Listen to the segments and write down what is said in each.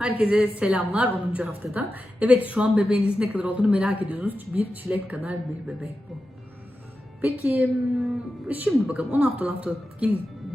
Herkese selamlar 10. haftada. Evet şu an bebeğinizin ne kadar olduğunu merak ediyorsunuz. Bir çilek kadar bir bebek bu. Peki hmm, şimdi bakalım 10 haftalık haftalık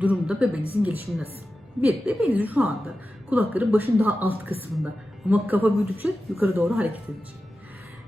durumda bebeğinizin gelişimi nasıl? Bir, bebeğinizin şu anda kulakları başın daha alt kısmında ama kafa büyüdükçe yukarı doğru hareket edecek.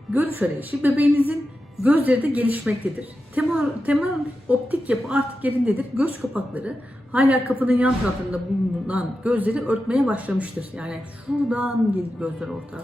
Görüş arayışı bebeğinizin gözleri de gelişmektedir. Temel, temel optik yapı artık yerindedir. Göz kapakları hala kapının yan tarafında bulunan gözleri örtmeye başlamıştır. Yani şuradan gelip gözler orta.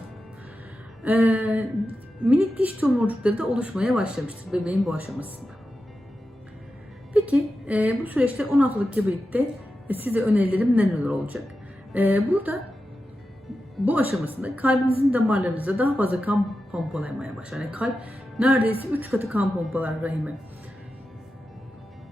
Ee, minik diş tomurcukları da oluşmaya başlamıştır bebeğin bu aşamasında. Peki e, bu süreçte 10 haftalık gebelikte e, size önerilerim neler olacak? E, burada bu aşamasında kalbinizin damarlarınıza daha fazla kan pompalamaya başlar. Yani kalp neredeyse 3 katı kan pompalar rahime.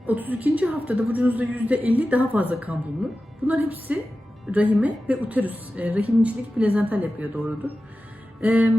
32. haftada vücudunuzda %50 daha fazla kan bulunur. Bunların hepsi rahime ve uterus, e, rahim içindeki plazental yapıya doğrudur. E,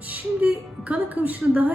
şimdi kan akışını daha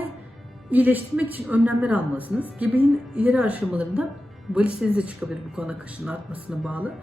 iyileştirmek için önlemler almalısınız. Gebeliğin ileri aşamalarında valizinize çıkabilir bu kan akışının artmasına bağlı.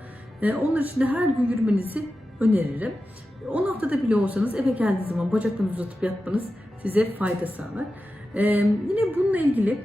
E, Onlar için de her gün yürümenizi öneririm. 10 haftada bile olsanız eve geldiğiniz zaman bacaklarınızı uzatıp yatmanız size fayda sağlar. E, Yine bununla ilgili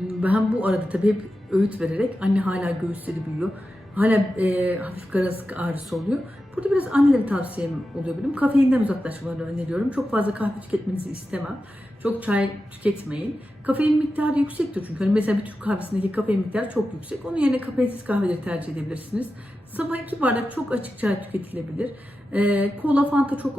ben bu arada tabii hep öğüt vererek anne hala göğüsleri büyüyor. Hala e, hafif karasık ağrısı oluyor. Burada biraz annelere tavsiyem oluyor benim. Kafeinden uzaklaşmalarını öneriyorum. Çok fazla kahve tüketmenizi istemem. Çok çay tüketmeyin. Kafein miktarı yüksektir çünkü. Hani mesela bir Türk kahvesindeki kafein miktarı çok yüksek. Onun yerine kafeinsiz kahveleri tercih edebilirsiniz. Sabah iki bardak çok açık çay tüketilebilir. E, kola, fanta çok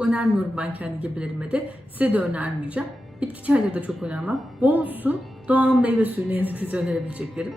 önermiyorum ben kendi gebelerime de. Size de önermeyeceğim. Bitki çayları da çok önermem. Bol su, doğal meyve suyu ne yazık ki size önerebileceklerim.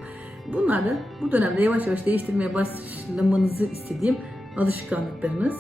Bunlar da bu dönemde yavaş yavaş değiştirmeye başlamanızı istediğim alışkanlıklarınız.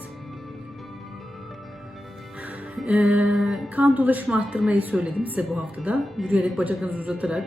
Ee, kan dolaşımı arttırmayı söyledim size bu haftada. Yürüyerek bacaklarınızı uzatarak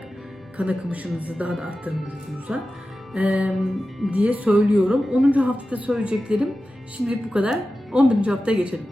kan akımışınızı daha da vücudunuza ee, diye söylüyorum. 10. haftada söyleyeceklerim şimdilik bu kadar. 11. haftaya geçelim.